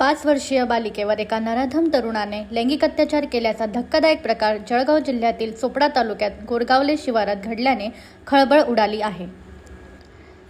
पाच वर्षीय बालिकेवर एका नराधम तरुणाने लैंगिक अत्याचार केल्याचा धक्कादायक प्रकार जळगाव जिल्ह्यातील चोपडा तालुक्यात गोरगावले शिवारात घडल्याने खळबळ उडाली आहे.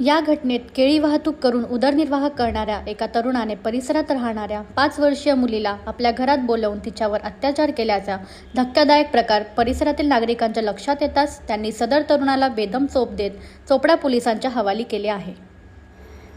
या घटनेत केळी वाहतूक करून उदरनिर्वाह करणाऱ्या एका तरुणाने परिसरात राहणाऱ्या पाच वर्षीय मुलीला आपल्या घरात बोलवून तिच्यावर अत्याचार केल्याचा धक्कादायक प्रकार परिसरातील नागरिकांच्या लक्षात येताच त्यांनी सदर तरुणाला बेदम चोप देत चोपडा पोलिसांच्या हवाली केले आहे.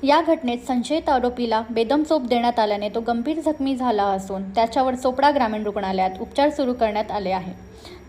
या घटनेत संशयित आरोपीला बेदम चोप देण्यात आल्याने तो गंभीर जखमी झाला असून त्याच्यावर चोपडा ग्रामीण रुग्णालयात उपचार सुरू करण्यात आले आहे.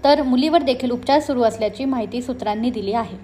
तर मुलीवर देखील उपचार सुरू असल्याची माहिती सूत्रांनी दिली आहे.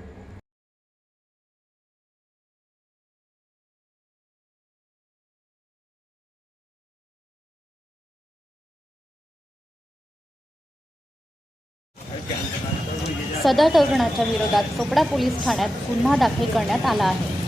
सदर तरुणाच्या विरोधात चोपडा पोलीस ठाण्यात गुन्हा दाखल करण्यात आला आहे.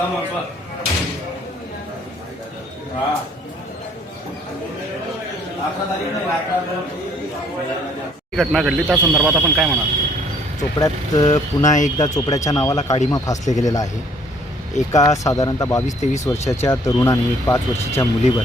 ही. घटना घडली त्या संदर्भात आपण काय म्हणाल? चोपड्यात अ, पुन्हा एकदा चोपड्याच्या नावाला काडीमा फासले गेलेला आहे. एका साधारणतः बावीस तेवीस वर्षाच्या तरुणाने एक पाच वर्षाच्या मुलीवर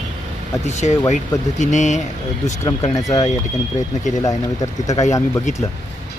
अतिशय वाईट पद्धतीने अ, दुष्कर्म करण्याचा या ठिकाणी प्रयत्न केलेला आहे. नव्हे तर तिथं काही आम्ही बघितलं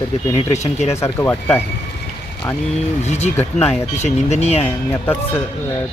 तर ते पेनिट्रेशन केल्यासारखं वाटतं आहे. आणि ही जी घटना आहे अतिशय निंदनीय आहे. मी आत्ताच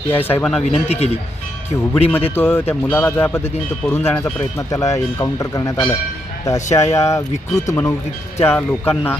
पी आय साहेबांना विनंती केली की हुबडीमध्ये तो त्या मुलाला ज्या पद्धतीने तो पडून जाण्याचा प्रयत्न त्याला एन्काउंटर करण्यात आलं तर अशा या विकृत मनोवृत्तीच्या लोकांना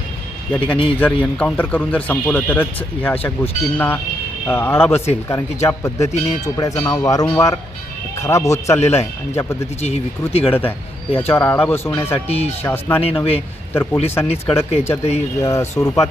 या ठिकाणी जर एन्काउंटर करून जर संपवलं तरच ह्या अशा गोष्टींना आळा बसेल. कारण की ज्या पद्धतीने चोपड्याचं नाव वारंवार खराब होत चाललेलं आहे आणि ज्या पद्धतीची ही विकृती घडत आहे तर याच्यावर आळा बसवण्यासाठी शासनाने नव्हे तर पोलिसांनीच कडक याच्यातही स्वरूपात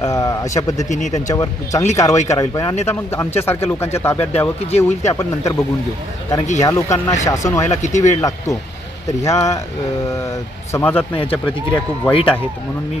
अशा पद्धतीने त्यांच्यावर चांगली कारवाई करावी. पाहिजे अन्यथा मग आमच्यासारख्या लोकांच्या ताब्यात द्यावं की जे होईल ते आपण नंतर बघून घेऊ. कारण की ह्या लोकांना शासन व्हायला किती वेळ लागतो? तर ह्या समाजातनं याच्या प्रतिक्रिया खूप वाईट आहेत. म्हणून मी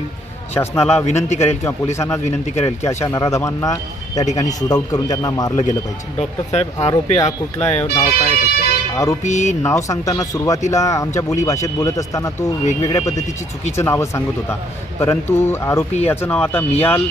शासनाला विनंती करेल किंवा पोलिसांनाच विनंती करेल की अशा नराधमांना त्या ठिकाणी शूटआउट करून त्यांना मारलं गेलं पाहिजे. डॉक्टर साहेब आरोपी हा कुठला आहे? नाव काय त्याचं? आरोपी नाव सांगताना सुरुवातीला आमच्या बोलीभाषेत बोलत असताना तो वेगवेगळ्या पद्धतीची चुकीचं नावं सांगत होता. परंतु आरोपी याचं नाव आता मियाल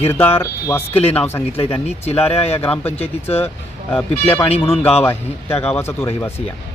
गिरदार वास्कले नाव सांगितलं आहे त्यांनी. चिलाऱ्या या ग्रामपंचायतीचं अ, पिपल्यापाणी म्हणून गाव आहे. त्या गावाचा तो रहिवासी आहे.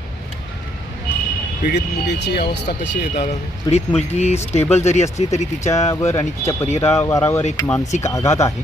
पीडित मुलीची अवस्था कशी आहे दादा? पीडित मुलगी स्टेबल जरी असली तरी तिच्यावर आणि तिच्या परिवारावर एक मानसिक आघात आहे.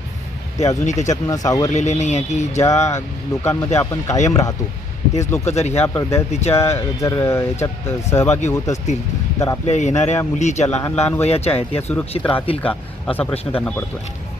ते अजूनही त्याच्यातनं सावरलेले नाही आहे की ज्या लोकांमध्ये आपण कायम राहतो तेच लोक जर ह्या पद्धतीच्या जर याच्यात सहभागी होत असतील तर आपल्या येणाऱ्या मुली ज्या लहान लहान वयाच्या आहेत या सुरक्षित राहतील का? असा प्रश्न त्यांना पडतो आहे